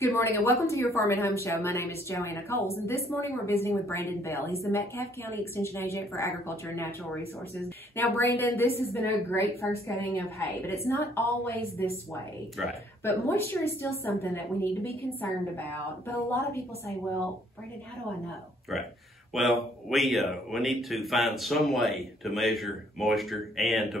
Good morning and welcome to your Farm and Home Show. My name is Joanna Coles and this morning we're visiting with Brandon Bell. He's the Metcalfe County Extension Agent for Agriculture and Natural Resources. Now Brandon, this has been a great first cutting of hay, but it's not always this way. Right. But moisture is still something that we need to be concerned about. But a lot of people say, well, Brandon, how do I know? Right. Well, we uh, we need to find some way to measure moisture and to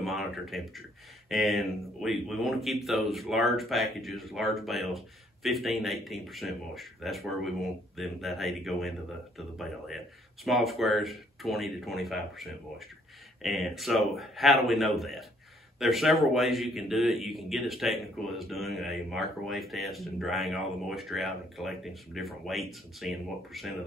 monitor temperature. And we, we want to keep those large packages, large bales, 15 18% moisture. That's where we want them that hay to go into the to the bale at. Small squares, 20 to 25% moisture. And so how do we know that? There are several ways you can do it. You can get as technical as doing a microwave test and drying all the moisture out and collecting some different weights and seeing what percent of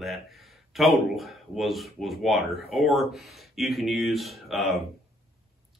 that total was was water. Or you can use um,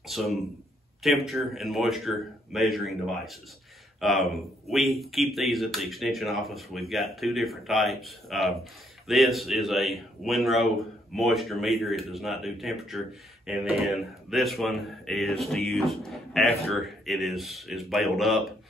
some temperature and moisture measuring devices. Um, we keep these at the extension office. We've got two different types. Um, this is a windrow moisture meter. It does not do temperature. And then this one is to use after it is, is baled up.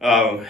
Um,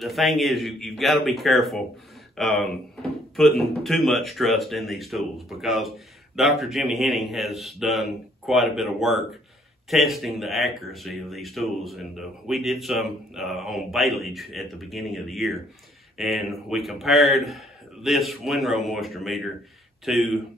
the thing is you, you've got to be careful um, putting too much trust in these tools because Dr. Jimmy Henning has done quite a bit of work testing the accuracy of these tools. And uh, we did some uh, on baleage at the beginning of the year. And we compared this windrow moisture meter to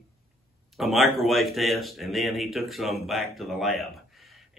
a microwave test. And then he took some back to the lab.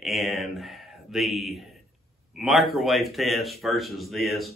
And the microwave test versus this,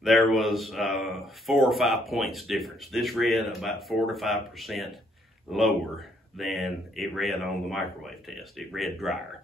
there was uh, four or five points difference. This read about four to five percent lower than it read on the microwave test. It read drier.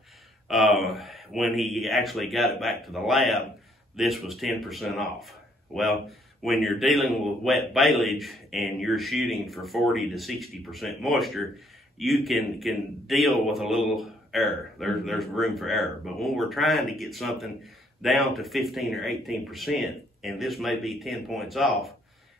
Uh, when he actually got it back to the lab, this was 10% off. Well, when you're dealing with wet baleage and you're shooting for 40 to 60% moisture, you can, can deal with a little error. There's, there's room for error. But when we're trying to get something down to 15 or 18%, and this may be 10 points off,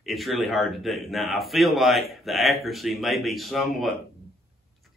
it's really hard to do. Now, I feel like the accuracy may be somewhat,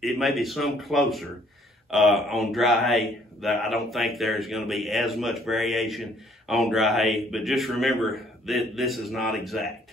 it may be some closer uh, on dry hay. That I don't think there's going to be as much variation on dry hay, but just remember that this is not exact.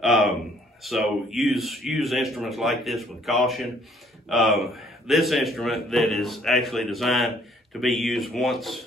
Um, so use use instruments like this with caution. Uh, this instrument that is actually designed to be used once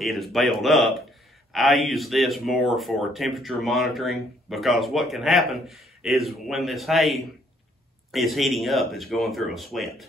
it is baled up, I use this more for temperature monitoring because what can happen is when this hay is heating up, it's going through a sweat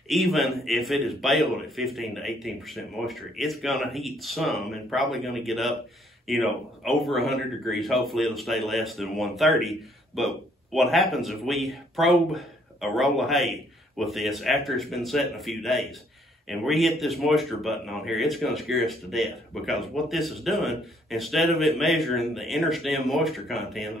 even if it is baled at 15 to 18% moisture, it's to heat some and probably to get up, you know, over 100 degrees. Hopefully it'll stay less than 130. But what happens if we probe a roll of hay with this after it's been set in a few days, and we hit this moisture button on here, it's going to scare us to death because what this is doing, instead of it measuring the inner stem moisture content of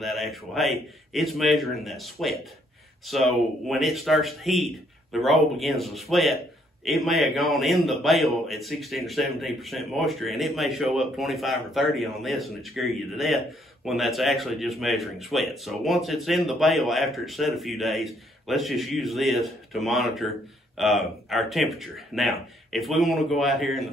that actual hay, it's measuring that sweat. So when it starts to heat, the roll begins to sweat, it may have gone in the bale at 16 or 17% moisture and it may show up 25 or 30 on this and it scare you to death when that's actually just measuring sweat. So once it's in the bale after it's set a few days, let's just use this to monitor uh, our temperature. Now, if we want to go out here in the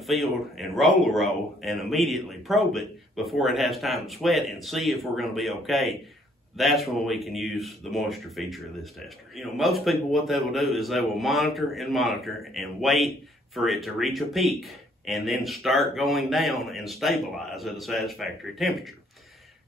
field and roll a roll and immediately probe it before it has time to sweat and see if we're going to be okay, that's when we can use the moisture feature of this tester. You know, most people, what they will do is they will monitor and monitor and wait for it to reach a peak and then start going down and stabilize at a satisfactory temperature.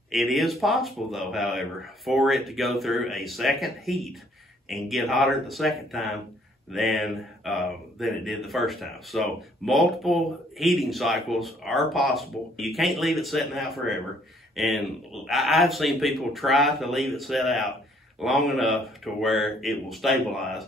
It is possible though, however, for it to go through a second heat and get hotter the second time than, uh, than it did the first time. So multiple heating cycles are possible. You can't leave it sitting out forever. And I, have seen people try to leave it set out long enough to where it will stabilize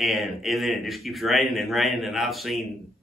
and, and then it just keeps raining and raining and I've seen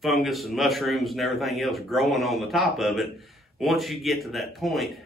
fungus and mushrooms and everything else growing on the top of it. Once you get to that point,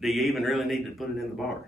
do you even really need to put it in the barn?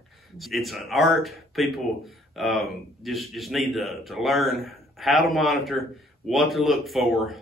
It's an art. People um, just just need to, to learn how to monitor, what to look for,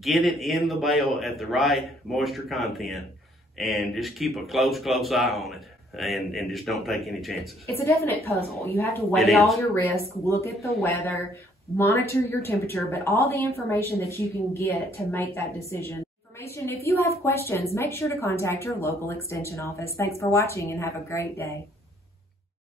get it in the bale at the right moisture content, and just keep a close, close eye on it and, and just don't take any chances. It's a definite puzzle. You have to weigh all your risk, look at the weather, monitor your temperature, but all the information that you can get to make that decision Information If you have questions, make sure to contact your local extension office. Thanks for watching and have a great day.